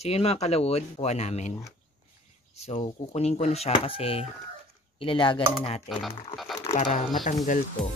So yun mga kalawod, kuha namin. So kukunin ko na siya kasi ilalaga na natin para matanggal to.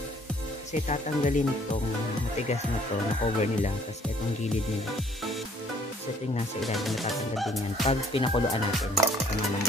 Kasi tatanggalin itong matigas na to na cover nila kasi itong gilid nila. So ito yung nasa ilalim na tatanggal din yan pag pinakuluan natin. Ano lang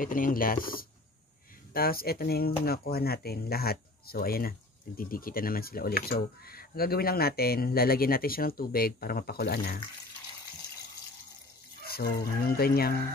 Ito na yung glass. Tapos, ito na yung nakuha natin lahat. So, ayan na. Nagdidikitan naman sila ulit. So, ang gagawin lang natin, lalagyan natin siya ng tubig para mapakuluan na. So, yung ganyang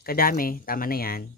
kadami, tama na yan.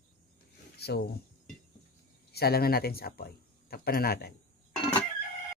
So, isa lang na natin sa apoy. Takpan na natin.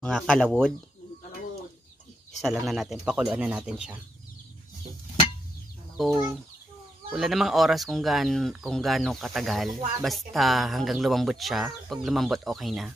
Mga kalawod. Isa lang na natin. Pakuluan na natin siya. So, wala namang oras kung gaano kung gaano katagal. Basta hanggang lumambot siya. Pag lumambot okay na.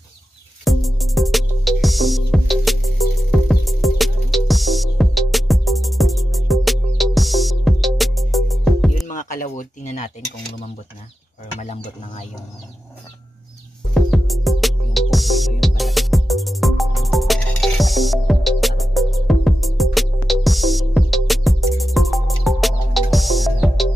Yun mga kalawod tingnan natin kung lumambot na or malambot na nga yung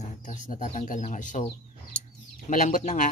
na. Tapos natatanggal na nga. So, malambot na nga.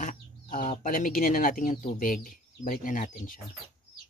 Uh, palamigin na natin yung tubig. Balik na natin siya.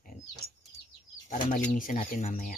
Ayun. Para malinisan natin mamaya.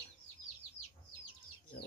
So,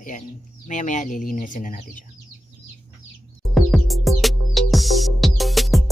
ayan. Maya maya lilinisin na natin siya.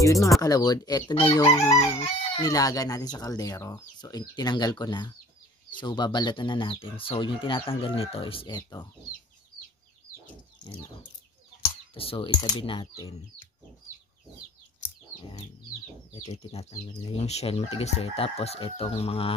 Yun mga kalawod, eto na yung nilaga natin sa kaldero. So, tinanggal ko na. So, babalatan na natin. So, yung tinatanggal nito is eto. Ayan o. So, itabi natin. Ayan. Ito yung tinatanggal na. Yung shell matigas eh. Tapos, itong mga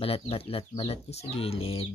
balat-balat-balat niya sa gilid.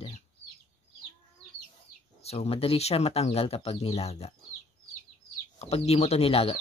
So, madali siya matanggal kapag nilaga. Kapag di mo to nilaga,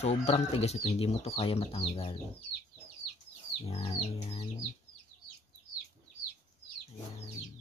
sobrang tigas ito. Hindi mo to kaya matanggal. Ayan, ayan. Ayan.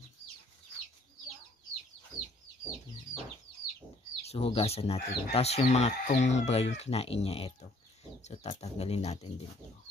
So, hugasan natin. Tapos, yung mga, kung baga yung kinain niya, ito. So, tatanggalin natin din ito.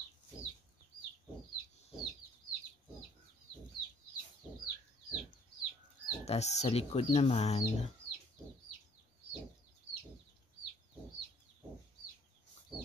Tapos, sa likod naman,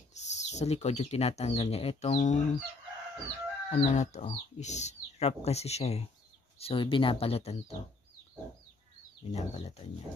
sa likod, yung tinatanggal niya, itong, ano na to, is, wrap kasi siya eh. So, binabalatan to. Binabalatan niya.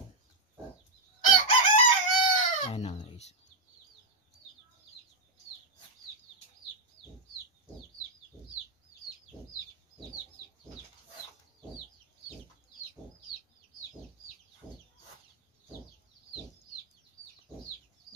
Ayan na guys.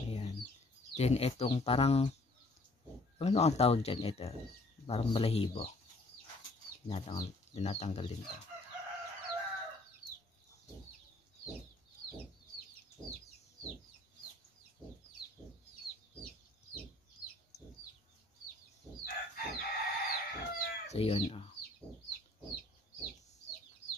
Ayan. Then itong parang ano ang tawag dyan? Ito. Parang balahibo. Tinatanggal, tinatanggal din ito. So, yun. Oh.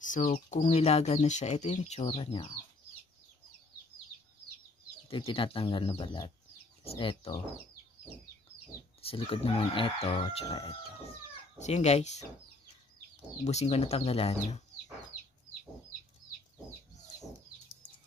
So, kung nilaga na siya, ito yung tsura niya. Ito yung tinatanggal na balat. Ito. Sa likod naman, ito. Tsaka ito. So, yun guys. Ubusin ko na tanggalan.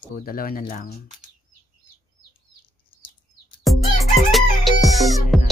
So, dalawa na lang. Yeah.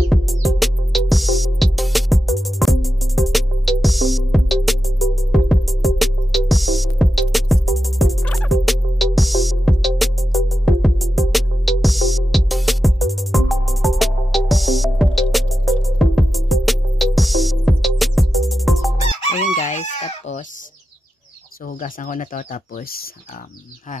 So hugasan ko na to tapos um ha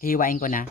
hihiwain ko na.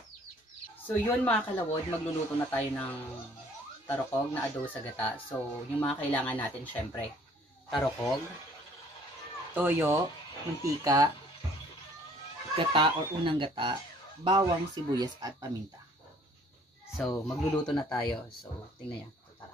So yun mga kalawod, magluluto na tayo ng tarokog na adobo sa gata. So yung mga kailangan natin syempre, tarokog, toyo, mantika, gata or unang gata, bawang, sibuyas at paminta. So magluluto na tayo. So tingnan yan. Tara.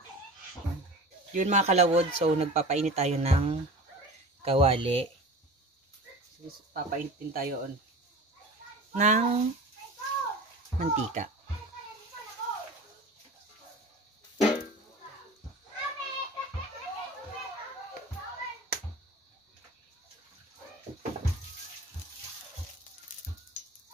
Yun mga kalawod, so nagpapainit tayo ng kawali. Din tayo on ng mantika.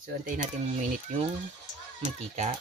So, antayin natin minute yung mantika.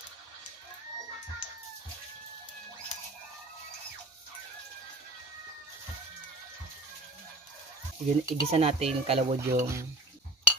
Igisa natin kalawod yung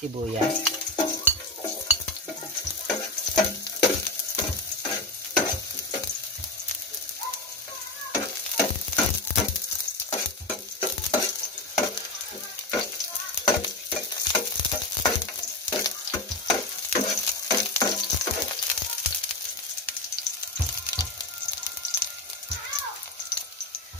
sibuyas.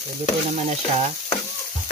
So, luto naman na siya.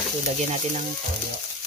So, lagyan natin ng toyo.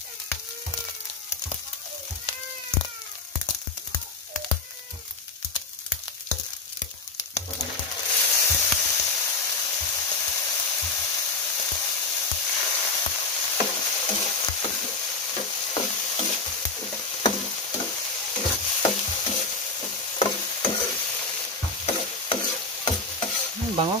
Bango.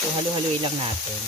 So, halu-haluin lang natin.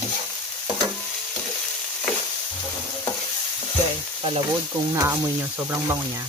Okay, palawod kung naamoy nyo, sobrang bango niya.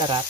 Sarap.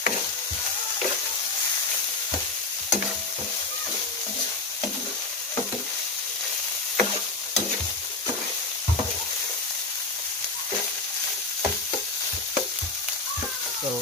So,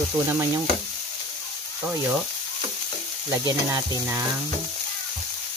luto naman yung toyo. Lagyan na natin ng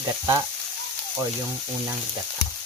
gata o yung unang gata.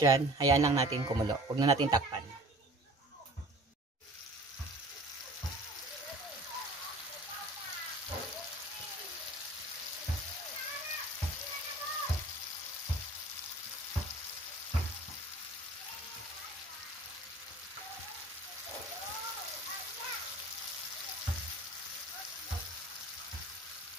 Yan, hayaan lang natin kumulo. Huwag na natin takpan.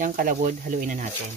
Yung kalawod, haluin na natin.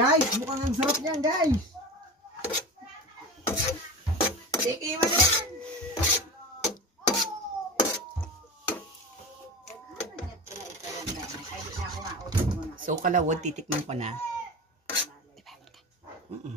Guys, mukhang ang sarap niyan, guys. Sige, na. So, kalawod, titikman ko na. Mm-mm.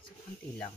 So, konti lang.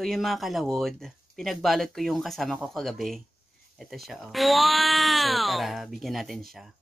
So, yung mga kalawod, pinagbalot ko yung kasama ko kagabi. Ito siya, oh. Wow! So, tara, bigyan natin siya.